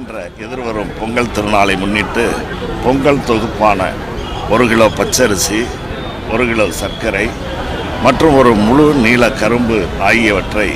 வருகின்ற எதிர்வரும் பொங்கல் திருநாளை முன்னிட்டு பொங்கல் தொகுப்பான ஒரு கிலோ பச்சரிசி ஒரு கிலோ சர்க்கரை மற்றும் ஒரு முழு நீல கரும்பு ஆகியவற்றை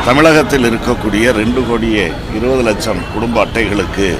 தமிழகத்தில் இருக்கக்கூடிய ரெண்டு கோடியே இருபது லட்சம் குடும்ப அட்டைகளுக்கு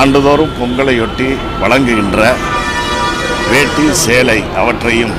ஆண்டுதோறும் பொங்கலையொட்டி வழங்குகின்ற வேட்டி சேலை அவற்றையும்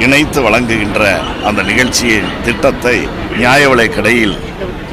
இணைத்து வழங்குகின்ற அந்த நிகழ்ச்சியின் திட்டத்தை நியாய விலை கடையில்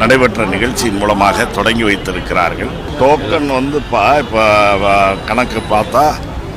நடைபெற்ற நிகழ்ச்சியின் மூலமாக தொடங்கி வைத்திருக்கிறார்கள். டோக்கன் வந்து இப்போ இப்போ கணக்கு பார்த்தா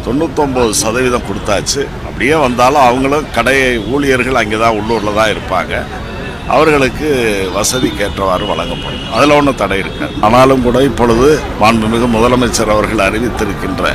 தொண்ணூத்தொம்பது சதவீதம் கொடுத்தாச்சு. அப்படியே வந்தாலும் அவங்களும் கடை ஊழியர்கள் அங்கே தான் உள்ளூரில் தான் இருப்பாங்க. அவர்களுக்கு வசதிக்கேற்றவாறு வழங்கப்படும். அதில் ஒன்றும் தடை இருக்காது. ஆனாலும் கூட இப்பொழுது மாண்புமிகு முதலமைச்சர் அவர்கள் அறிவித்திருக்கின்ற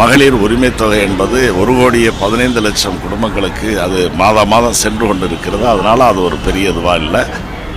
மகளிர் உரிமை தொகை என்பது ஒரு கோடியே பதினைந்து லட்சம் குடும்பங்களுக்கு அது மாதம் மாதம் சென்று கொண்டிருக்கிறது. அதனால் அது ஒரு பெரிய இதுவாக இல்லை.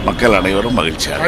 மக்கள் அனைவரும் மகிழ்ச்சியாக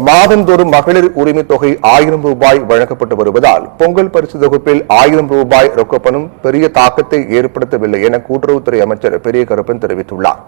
மாதந்தோறும் மகளிர் உரிமை தொகை ஆயிரம் ரூபாய் வழங்கப்பட்டு வருவதால் பொங்கல் பரிசு தொகுப்பில் ஆயிரம் ரூபாய் ரொக்கப்பணம் பெரிய தாக்கத்தை ஏற்படுத்தவில்லை என கூட்டுறவுத்துறை அமைச்சர் பெரிய கருப்பன் தெரிவித்துள்ளார்.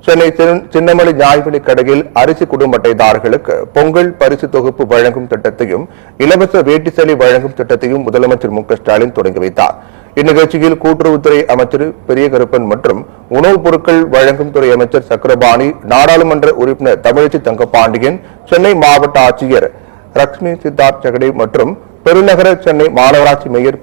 சென்னை சின்- சின்னமலை நியாயவிலை கடையில் அரிசி குடும்ப அட்டைதாரர்களுக்கு பொங்கல் பரிசு தொகுப்பு வழங்கும் திட்டத்தையும் இலவச வேட்டி சேலை வழங்கும் திட்டத்தையும் முதலமைச்சர் மு க ஸ்டாலின் தொடங்கி வைத்தார். இந்நிகழ்ச்சியில் கூட்டுறவுத்துறை அமைச்சர் பெரிய கருப்பன் மற்றும் உணவுப் பொருட்கள் வழங்கும் துறை அமைச்சர் சக்கரபாணி நாடாளுமன்ற உறுப்பினர் தமிழச்சி தங்கப்பாண்டியன் சென்னை மாவட்ட ஆட்சியர் ரக்ஷ்மி சித்தார்த் ஜெகடே மற்றும் பெருநகர சென்னை மாநகராட்சி மேயர்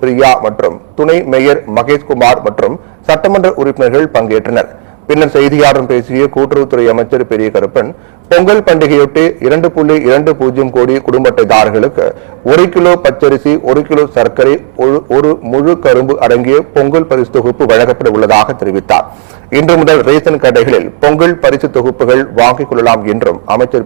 பிரியா மற்றும் துணை மேயர் மகேஷ்குமார் மற்றும் சட்டமன்ற உறுப்பினர்கள் பங்கேற்றனர். பின்னர் செய்தியாளர்களிடம் பேசிய கூட்டுறவுத்துறை அமைச்சர் பெரிய கருப்பன் பொங்கல் பண்டிகையொட்டி இரண்டு புள்ளி இரண்டு பூஜ்ஜியம் கோடி குடும்ப அட்டைதாரர்களுக்கு ஒரு கிலோ பச்சரிசி ஒரு கிலோ சர்க்கரை ஒரு- ஒரு முழு கரும்பு அடங்கிய பொங்கல் பரிசு தொகுப்பு வழங்கப்பட உள்ளதாக தெரிவித்தார். இன்று முதல் ரேஷன் கடைகளில் பொங்கல் பரிசு தொகுப்புகள் வாங்கிக் கொள்ளலாம் என்றும் அமைச்சர்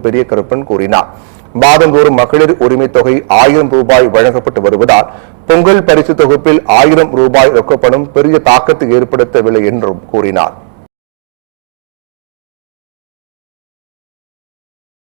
பெரிய கருப்பன் கூறினார். மாதந்தோறும் மகளிர் உரிமை தொகை ஆயிரம் ரூபாய் வழங்கப்பட்டு வருவதால் பொங்கல் பரிசு தொகுப்பில் ஆயிரம் ரூபாய் ரொக்கப்பணம் பெரிய தாக்கத்தை ஏற்படுத்தவில்லை என்றும் கூறினார்.